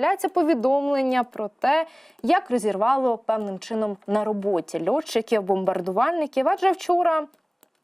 з'являється повідомлення про те, як розірвало певним чином на роботі льотчиків, бомбардувальників. Адже вчора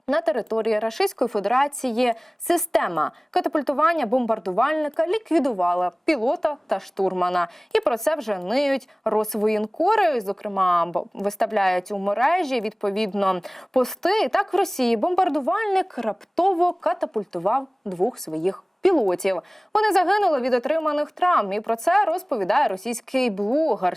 на території Рашистської Федерації система катапультування бомбардувальника ліквідувала пілота та штурмана. І про це вже ниють Росвоєнкори. Зокрема, виставляють у мережі відповідно пости. Так в Росії бомбардувальник раптово катапультував двох своїх. Пілотів вони загинули від отриманих травм, і про це розповідає російський блогер,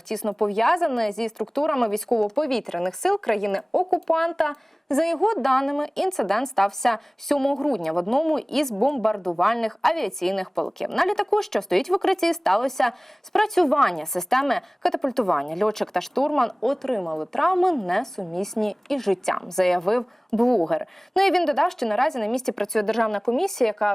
тісно пов'язаний зі структурами військово-повітряних сил країни окупанта. За його даними, інцидент стався 7 грудня в одному із бомбардувальних авіаційних полків. На літаку, що стоїть в укритті, сталося спрацювання системи катапультування. Льотчик та штурман отримали травми несумісні із життям, заявив блогер. Ну і він додав, що наразі на місці працює державна комісія, яка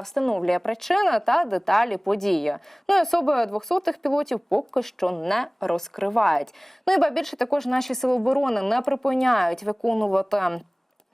встановлює причини та деталі події. Ну і особи 200-х пілотів поки що не розкривають. Ну і ба більше також наші сили оборони не припиняють виконувати.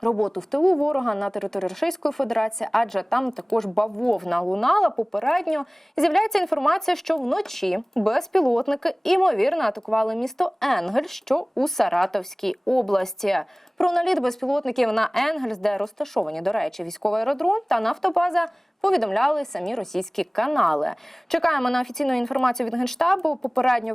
Роботу в тилу ворога на території Російської Федерації, адже там також бавовна лунала попередньо. З'являється інформація, що вночі безпілотники імовірно атакували місто Енгель, що у Саратовській області. Про наліт безпілотників на Енгельс, де розташовані, до речі, військовий аеродром та нафтобаза. Повідомляли самі російські канали. Чекаємо на офіційну інформацію від генштабу. Попередньо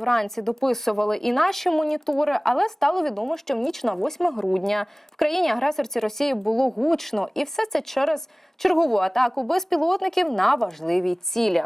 вранці дописували і наші монітори, але стало відомо, що в ніч на 8 грудня в країні агресорці Росії було гучно, і все це через чергову атаку безпілотників на важливі цілі.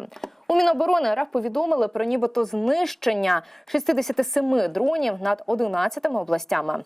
У Міноборони РФ повідомили про нібито знищення 67 дронів над 11 областями.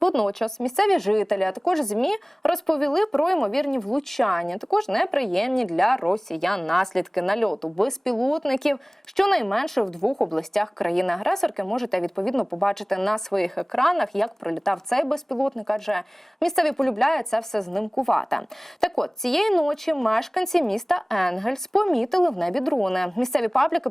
Водночас місцеві жителі, а також змі розповіли про ймовірні влучання, також неприємні для росіян наслідки нальоту безпілотників. Щонайменше в двох областях країни-агресорки можете відповідно побачити на своїх екранах, як пролітав цей безпілотник, адже місцеві полюбляють це все знимкувати. Так от цієї ночі мешканці міста Енгельс помітили в небі дрони. Місцеві пабліки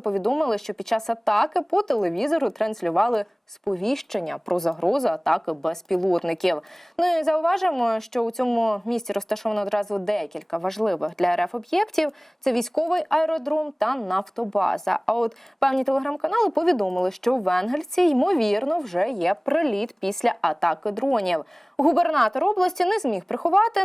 повідомили, що під час атаки по телевізору транслювали сповіщення про загрозу атаки безпілотників. Ну і зауважимо, що у цьому місті розташовано одразу декілька важливих для РФ об'єктів: це військовий аеродром та нафтобаза. А от певні телеграм-канали повідомили, що в Енгельсі ймовірно вже є приліт після атаки дронів. Губернатор області не зміг приховати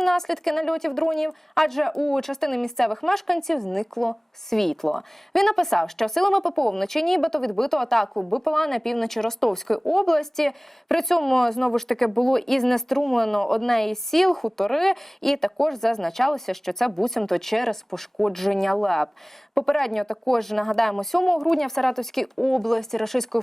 наслідки нальотів дронів, адже у частини місцевих мешканців зникло світло. Він написав, що силами ППО вночі нібито відбито атаку БПЛА на півночі Ростовської області. При цьому знову ж таки було і знеструмлено одне із сіл, хутори, і також зазначалося, що це буцімто через пошкодження леп. Попередньо також нагадаємо 7 грудня в Саратовській області Російської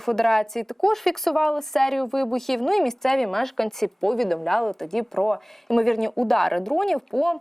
Федерації також фіксували серію вибухів. Ну і місцеві мешканці повідомляли тоді про ймовірні удари дронів по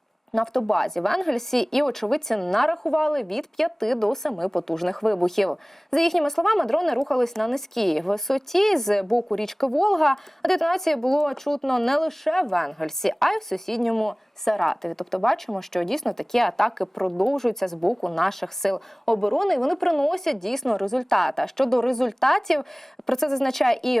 нафтобазі в Енгельсі, і очевидці нарахували від 5 до 7 потужних вибухів. За їхніми словами, дрони рухались на низькій висоті з боку річки Волга. А детонація було чутно не лише в Енгельсі, а й в сусідньому Саратові. Тобто, бачимо, що дійсно такі атаки продовжуються з боку наших сил оборони. і Вони приносять дійсно результати. А щодо результатів, про це зазначає і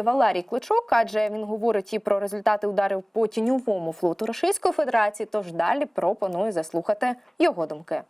Валерій Кличок, адже він говорить і про результати ударів по тіньовому флоту Російської Федерації. Тож далі пропоную заслухати його думки.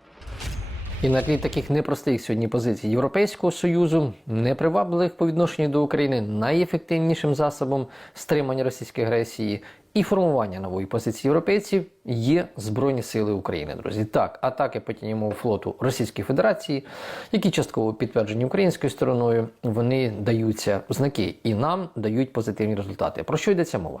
І на тлі таких непростих сьогодні позицій Європейського союзу, непривабливих по відношенню до України, найефективнішим засобом стримання російської агресії і формування нової позиції європейців є Збройні Сили України. Друзі, так, атаки по флоту Російської Федерації, які частково підтверджені українською стороною, вони даються знаки і нам дають позитивні результати. Про що йдеться мова?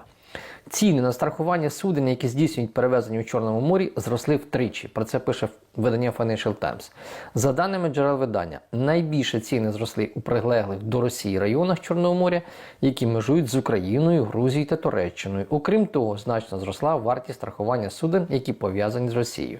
Ціни на страхування суден, які здійснюють перевезення у Чорному морі, зросли втричі. Про це пише видання Financial Times. За даними джерел видання, найбільше ціни зросли у прилеглих до Росії районах Чорного моря, які межують з Україною, Грузією та Туреччиною. Окрім того, значно зросла вартість страхування суден, які пов'язані з Росією.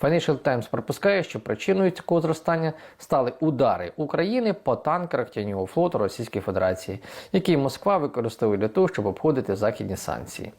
Financial Times припускає, що причиною такого зростання стали удари України по танкерах тіньового флоту Російської Федерації, які Москва використовує для того, щоб обходити західні санкції.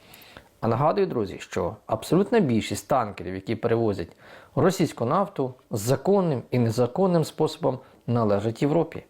А нагадую, друзі, що абсолютна більшість танкерів, які перевозять російську нафту, законним і незаконним способом належать Європі.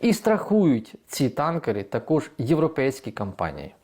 І страхують ці танкери також європейські компанії.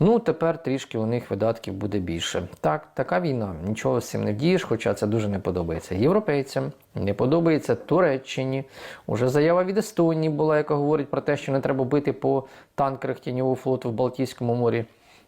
Ну, тепер трішки у них видатків буде більше. Так, така війна. Нічого з цим не вдієш, хоча це дуже не подобається європейцям, не подобається Туреччині. Уже заява від Естонії була, яка говорить про те, що не треба бити по танкерах тіньового флоту в Балтійському морі.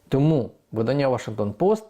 Тому видання Вашингтон Пост,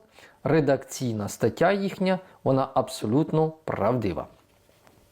редакційна стаття їхня, вона абсолютно правдива.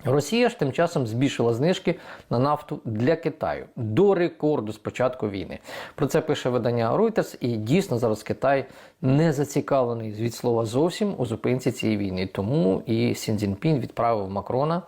Росія ж тим часом збільшила знижки на нафту для Китаю до рекорду з початку війни. Про це пише видання Reuters, і дійсно зараз Китай не зацікавлений від слова зовсім у зупинці цієї війни. Тому і Сін Цзіньпін відправив Макрона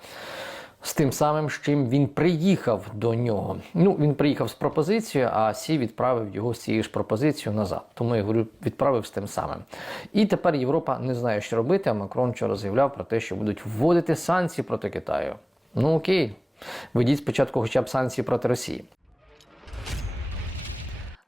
з тим самим, з чим він приїхав до нього. Ну, він приїхав з пропозицією, а Сі відправив його з цією ж пропозицією назад. Тому я говорю, відправив з тим самим. І тепер Європа не знає, що робити. А Макрон вчора заявляв про те, що будуть вводити санкції проти Китаю. Ну окей, ведіть спочатку хоча б санкції проти Росії.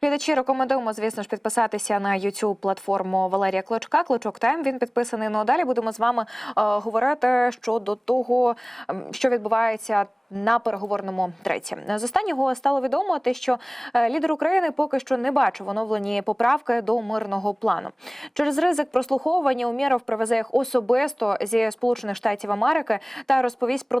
Глядачі рекомендуємо, звісно ж, підписатися на youtube платформу Валерія Клочка. Клочок Тайм. Він підписаний. Ну а далі будемо з вами е, говорити щодо того, ем, що відбувається. На переговорному треці з останнього стало відомо те, що е, лідер України поки що не бачив оновлені поправки до мирного плану. Через ризик прослуховування Умєров привезе їх особисто зі Сполучених Штатів Америки та розповість про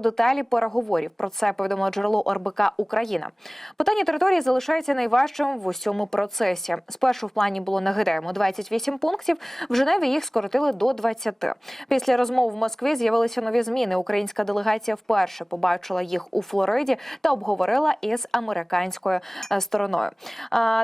деталі переговорів. Про це повідомило джерело РБК Україна. Питання території залишається найважчим в усьому процесі. Спершу в плані було нагадаємо 28 пунктів. В Женеві їх скоротили до 20. Після розмов в Москві з'явилися нові зміни. Українська делегація вперше побачила їх у Флориді та обговорила із американською е, стороною.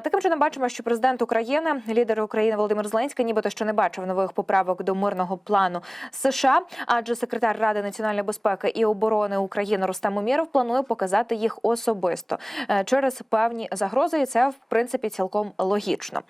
Таким чином бачимо, що президент України, лідер України Володимир Зеленський, нібито ще не бачив нових поправок до мирного плану США, адже секретар Ради національної безпеки і оборони України Рустем Умєров планує показати їх особисто е, через певні загрози, і це в принципі цілком логічно.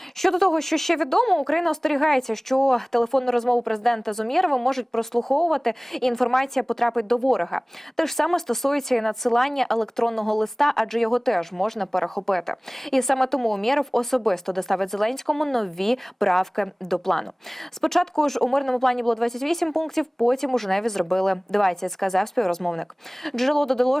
Щодо того, що ще відомо, Україна остерігається, що телефонну розмову президента з Умєровим можуть прослуховувати, і інформація потрапить до ворога. Те ж саме стосується і надсилання електронного листа, адже його теж можна перехопити. І саме тому Умєров особисто доставить Зеленському нові правки до плану. Спочатку ж у мирному плані було 28 пунктів, потім у Женеві зробили 20, сказав співрозмовник. Джерело додало,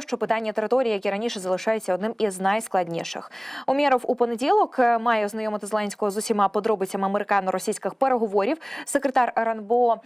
що питання території, які раніше залишаються одним із найскладніших. Умєров у понеділок е, має ознайомити Зеленського з усіма подробицями американо-російських переговорів. Секретар РНБО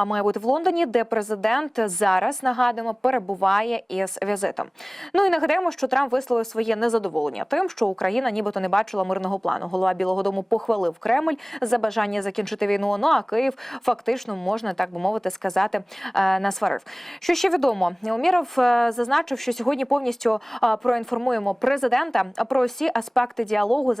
має бути в Лондоні, де президент зараз нагадуємо перебуває із візитом. Ну і нагадаємо, що Трамп висловив своє незадоволення тим, що Україна нібито не бачила мирного плану. Голова Білого Дому похвалив Кремль за бажання закінчити війну. Ну а Київ фактично можна так би мовити сказати е, насварив. Що ще відомо, Уміров е, зазначив, що сьогодні повністю е, проінформуємо президента про усі аспекти діалогу з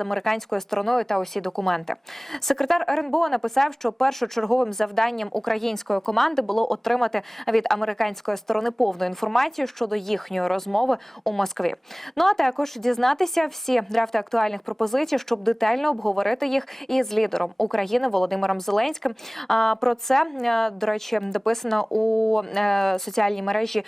американською стороною та усі документи. Секретар РНБО написав, що першочерговим завданням української команди було отримати від американської сторони повну інформацію щодо їхньої розмови у Москві. Ну а також дізнатися всі драфти актуальних пропозицій, щоб детально обговорити їх із лідером України Володимиром Зеленським. А про це е, до речі дописано у е, соціальній мережі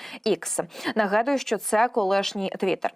X. Нагадую, що це колишній твіттер.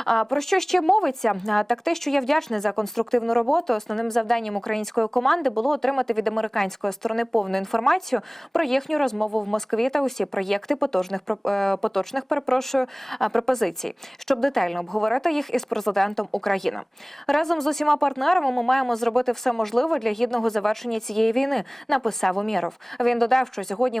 Про що ще мовиться? Так те, що я вдячний за конструктивну роботу. Основним завданням української команди було отримати від американської сторони повну інформацію про їхню розмову в Москві та усі проєкти потужних про- е, поточних перепрошую а, пропозицій, щоб детально обговорити їх із президентом України. Разом з усіма партнерами ми маємо зробити все можливе для гідного завершення цієї війни. Написав Умєров. Він додав, що сьогодні,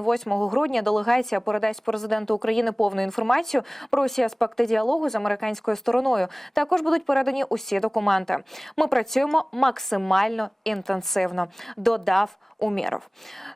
8 грудня, делегація передасть президенту України повну інформацію про усі аспекти діалогу з американською стороною. Також будуть передані усі документи. Ми працюємо максимально інтенсивно. Додав Умєров.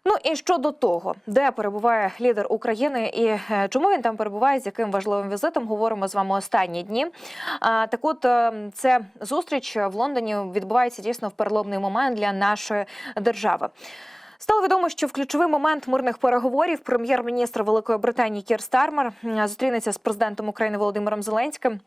Ну і щодо того, де перебуває лідер України і е, чому він там перебуває, з яким важливим візитом, говоримо з вами останні дні. Так, от е, це зустріч в Лондоні відбувається дійсно в переломний момент для нашої держави. Стало відомо, що в ключовий момент мирних переговорів прем'єр-міністр Великої Британії Кір Стармер зустрінеться з президентом України Володимиром Зеленським.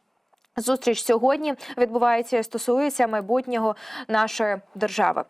Зустріч сьогодні відбувається і стосується майбутнього нашої держави.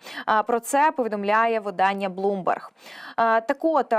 Про це повідомляє видання Bloomberg. Так от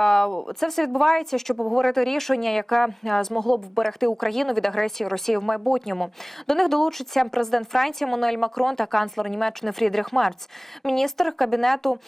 це все відбувається, щоб обговорити рішення, яке змогло б вберегти Україну від агресії Росії в майбутньому. До них долучиться президент Франції Мануель Макрон та канцлер Німеччини Фрідріх Мерц, міністр кабінету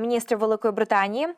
міністрів Великої Британії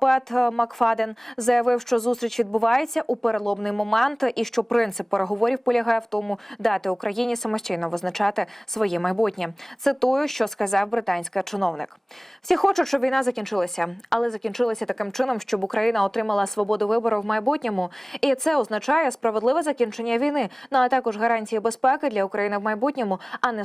Пет Макфаден заявив, що зустріч відбувається у переломний момент, і що принцип переговорів полягає в тому, дати Україні самостійно визначати своє майбутнє. Цитую, що сказав британський чиновник. Всі хочуть, щоб війна закінчилася, але закінчилася таким чином, щоб Україна отримала свободу вибору в майбутньому, і це означає справедливе закінчення війни, ну а також гарантії безпеки для України в майбутньому, а не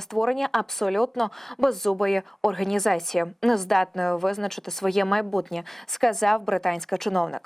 створення абсолютно беззубої організації, нездатної визначити своє майбутнє, сказав британський чиновник.